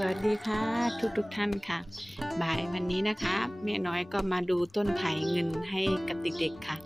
สวัสดีค่ะทุกทุกท่านค่ะ บ่ายวันนี้นะคะ แม่น้อยก็มาดูต้นไผ่เงินให้กับเด็กๆค่ะ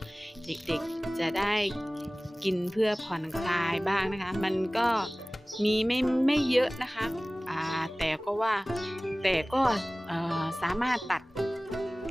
เด็กๆจะได้กินเพื่อผ่อนคลายบ้างนะคะ มันก็มีไม่ไม่เยอะนะคะอ่าแต่ก็ว่าแต่ก็สามารถตัด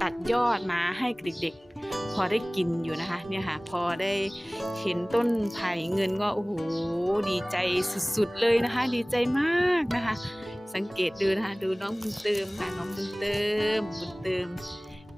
ตัดยอดมาให้เด็กๆ พอได้กินอยู่นะคะ เนี่ยค่ะ พอได้เห็นต้นไผ่เงินก็โอ้โหดีใจสุดๆเลยนะคะ ดีใจมากนะคะ สังเกตดูนะคะดูน้องบุญเติมค่ะน้องบุญเติมบุญเติม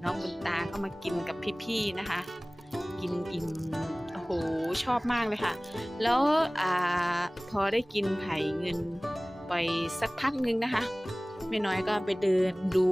น้องบุญตาก็มากินกับพี่ๆนะคะ กินอิ่มโอ้โหชอบมากเลยค่ะ แล้วอ่าพอได้กินไผ่เงินไปสักพักนึงนะคะแม่น้อยก็ไปเดินดู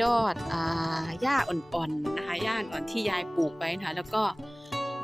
ยอดอ่าหญ้าอ่อนๆนะคะหญ้าอ่อนที่ยายปลูกไว้นะคะแล้วก็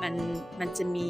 มันมันจะมี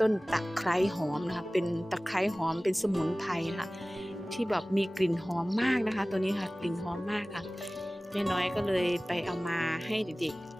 ต้นตะไคร้หอมนะคะเป็นตะไคร้หอมเป็นสมุนไพรนะคะที่แบบมีกลิ่นหอมมากนะคะ ตัวนี้ค่ะกลิ่นหอมมากค่ะแม่น้อยก็เลยไปเอามาให้เด็กๆ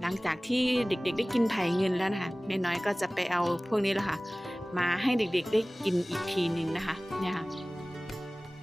หลังจากที่เด็กๆ ได้กินไผ่เงินแล้วนะคะแม่น้อยก็จะไปเอาพวกนี้แหละค่ะมาให้เด็กๆได้กินอีกทีหนึ่งนะคะเนี่ยค่ะ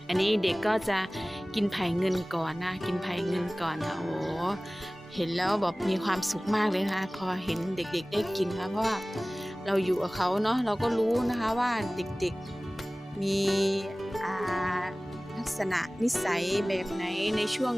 อันนี้เด็กก็จะกินไผ่เงินก่อนนะ กินไผ่เงินก่อนค่ะโอ้เห็นแล้วแบบมีความสุขมากเลยนะคะพอเห็นเด็กๆได้กินค่ะเพราะว่าเราอยู่กับเขาเนาะเราก็รู้นะคะว่าเด็กๆมีลักษณะนิสัยแบบไหนในช่วง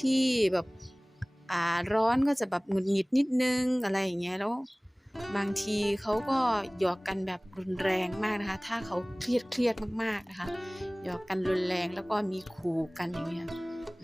ที่แบบร้อนก็จะแบบหงุดหงิดนิดนึงอะไรอย่างเงี้ยแล้ว บางทีเขาก็หยอกกันแบบรุนแรงมากนะคะ ถ้าเขาเครียดเครียดมากๆนะคะหยอกกันรุนแรงแล้วก็มีขู่กันอย่างเงี้ย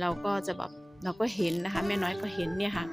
เราก็จะแบบเราก็เห็นนะคะ แม่น้อยก็เห็นเนี่ยค่ะ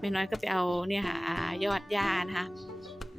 แม่น้อยก็ไปเอาเนี่ยค่ะยอดหญ้านะคะ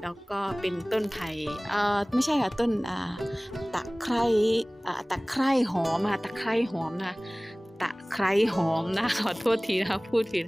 แล้วก็เป็นต้นไผ่เอ่อไม่ใช่ค่ะต้นอ่าตะไคร้อ่าตะไคร้หอมค่ะตะไคร้หอมนะ ตะไคร้หอมนะขอโทษทีนะคะพูดผิด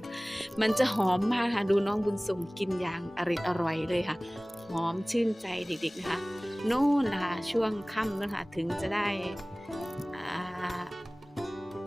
มันจะหอมมากค่ะดูน้องบุญสมกินอย่างอร่อยอร่อยเลยค่ะ หอมชื่นใจเด็กๆนะคะ โน่นนะคะช่วงค่ำนะคะถึงจะได้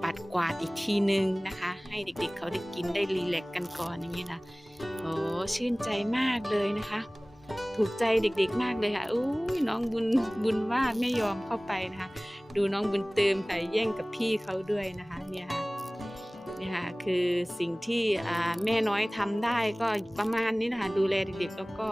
ปัดกวาดอีกทีนึงนะคะ ให้เด็กๆเขาได้กินได้รีแลกซ์กันก่อนอย่างนี้นะโอ้ชื่นใจมากเลยนะคะ ถูกใจเด็กๆมากเลยค่ะอุ้ยน้องบุญบุญวาดไม่ยอมเข้าไปนะคะ ดูน้องบุญเติมค่ะแย่งกับพี่เขาด้วยนะคะเนี่ยค่ะเนี่ยค่ะคือสิ่งที่แม่น้อยทำได้ก็ประมาณนี้นะคะ ดูแลเด็กๆแล้วก็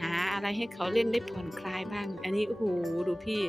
หาอะไรให้เขาเล่นได้ผ่อนคลายบ้าง อันนี้โอ้โหดูพี่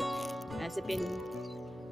อาจจะเป็น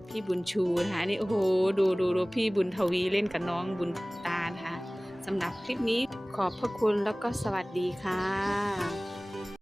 พี่บุญชูนะคะนนี่โอ้โหดูดูดูพี่บุญทวีเล่นกับน้องบุญตานะคะสำหรับคลิปนี้ขอบพระคุณแล้วก็สวัสดีค่ะ